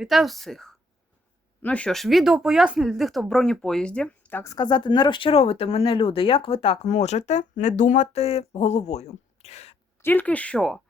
Вітаю всіх! Ну що ж, відео пояснення для тих, хто в бронепоїзді. Так сказати, не розчаровуйте мене, люди, як ви так можете не думати головою. Тільки що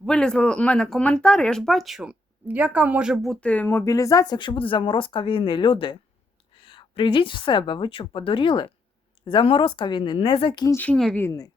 вилізли в мене коментар, я ж бачу, яка може бути мобілізація, якщо буде заморозка війни. Люди, прийдіть в себе, ви що, подуріли? Заморозка війни, не закінчення війни.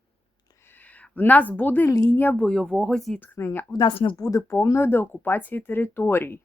В нас буде лінія бойового зіткнення, в нас не буде повної деокупації територій.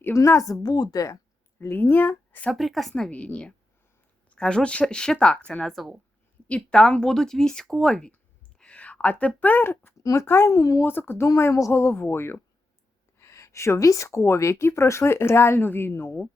І в нас буде лінія соприкосновення. Кажу, ще, ще так це назву. І там будуть військові. А тепер вмикаємо мозок, думаємо головою, що військові, які пройшли реальну війну,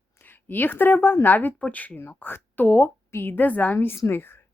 їх треба на відпочинок. Хто піде замість них?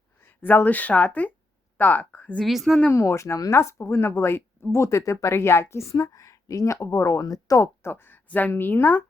Залишати? Так, звісно, не можна. У нас повинна була бути тепер якісна лінія оборони. Тобто заміна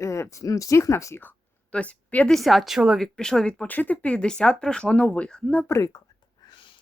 е, всіх на всіх. Тобто 50 чоловік пішли відпочити, 50 прийшло нових. Наприклад,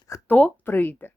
хто прийде?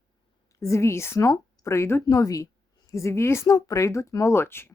Звісно, прийдуть нові. Звісно, прийдуть молодші.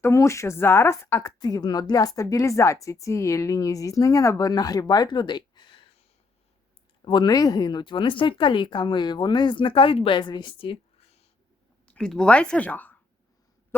Тому що зараз активно для стабілізації цієї лінії зіткнення нагрібають людей. Вони гинуть, вони стають каліками, вони зникають безвісті. Відбувається жах.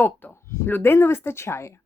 Тобто людей не вистачає.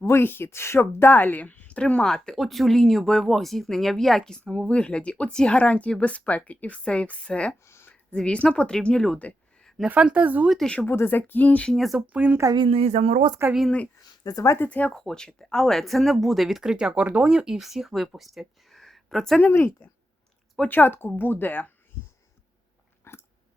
Вихід, щоб далі тримати оцю лінію бойового зіткнення в якісному вигляді, оці гарантії безпеки і все, і все, звісно, потрібні люди. Не фантазуйте, що буде закінчення, зупинка війни, заморозка війни. Називайте це як хочете. Але це не буде відкриття кордонів і всіх випустять. Про це не мрійте. Спочатку буде,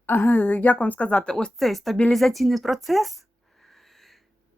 е, як вам сказати, ось цей стабілізаційний процес,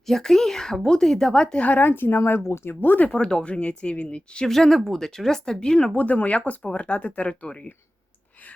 який буде давати гарантії на майбутнє. Буде продовження цієї війни, чи вже не буде, чи вже стабільно будемо якось повертати території.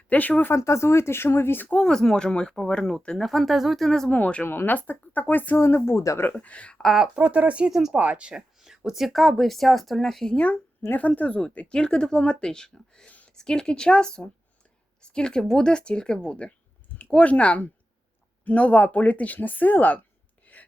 Те, що ви фантазуєте, що ми військово зможемо їх повернути, не фантазуйте, не зможемо. У нас так, такої сили не буде. А проти Росії тим паче. Оці каби і вся остальна фігня не фантазуйте, тільки дипломатично. Скільки часу, скільки буде, стільки буде. Кожна нова політична сила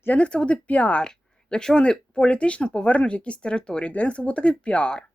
для них це буде піар. Якщо вони політично повернуть якісь території, для них це буде такий піар.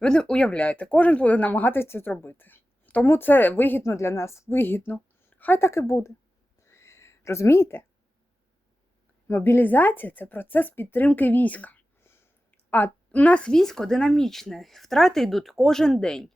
Ви не уявляєте, кожен буде намагатися це зробити. Тому це вигідно для нас, вигідно. Хай так і буде. Розумієте? Мобілізація це процес підтримки війська. А у нас військо динамічне, втрати йдуть кожен день.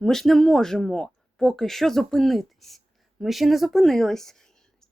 Ми ж не можемо поки що зупинитись. Ми ще не зупинились.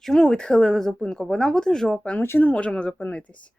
Чому відхилили зупинку? Бо нам буде жопа, ми ще не можемо зупинитись.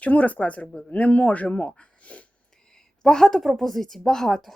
Чому розклад зробили? Не можемо. Багато пропозицій, багато.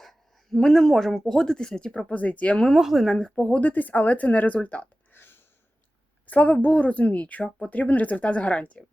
Ми не можемо погодитись на ті пропозиції. Ми могли на них погодитись, але це не результат. Слава Богу, розуміють, що потрібен результат з гарантією.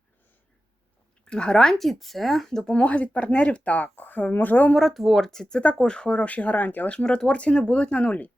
Гарантії це допомога від партнерів, так. Можливо, миротворці, це також хороші гарантії, але ж миротворці не будуть на нулі.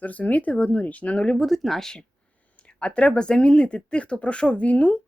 Зрозумійте ви одну річ, на нулі будуть наші. А треба замінити тих, хто пройшов війну,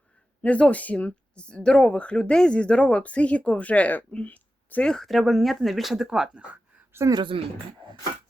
не зовсім здорових людей зі здоровою психікою вже цих треба міняти на більш адекватних. Самі розумієте.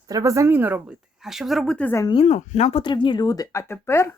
Треба заміну робити. А щоб зробити заміну, нам потрібні люди. А тепер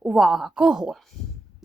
увага! Кого?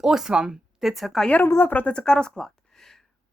Ось вам ТЦК. Я робила про ТЦК розклад.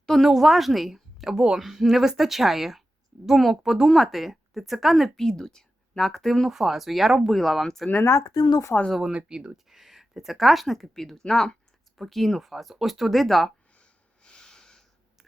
То неуважний або не вистачає думок подумати, ТЦК не підуть на активну фазу. Я робила вам це. Не на активну фазу вони підуть. ТЦКшники підуть на спокійну фазу. Ось туди, да.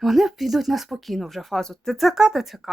Вони підуть на спокійну вже фазу. ТЦК, ТЦК.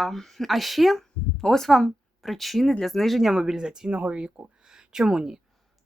А ще ось вам причини для зниження мобілізаційного віку. Чому ні?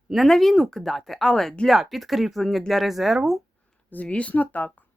Не на війну кидати, але для підкріплення для резерву, звісно, так.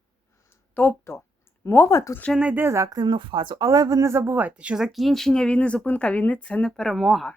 Тобто, мова тут вже не йде за активну фазу, але ви не забувайте, що закінчення війни, зупинка війни це не перемога.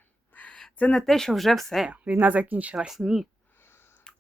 Це не те, що вже все, війна закінчилась. Ні.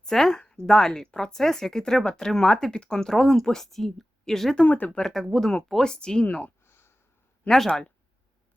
Це далі процес, який треба тримати під контролем постійно. І жити ми тепер так будемо постійно. На жаль,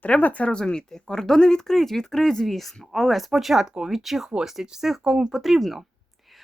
треба це розуміти. Кордони відкриють, відкриють, звісно, але спочатку відчихвостять всіх, кому потрібно.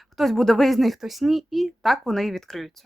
Хтось буде виїзний, хтось ні, і так вони і відкриються.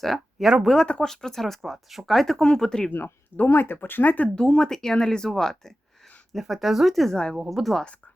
Все. Я робила також про це розклад. Шукайте кому потрібно. Думайте, починайте думати і аналізувати. Не фантазуйте зайвого, будь ласка.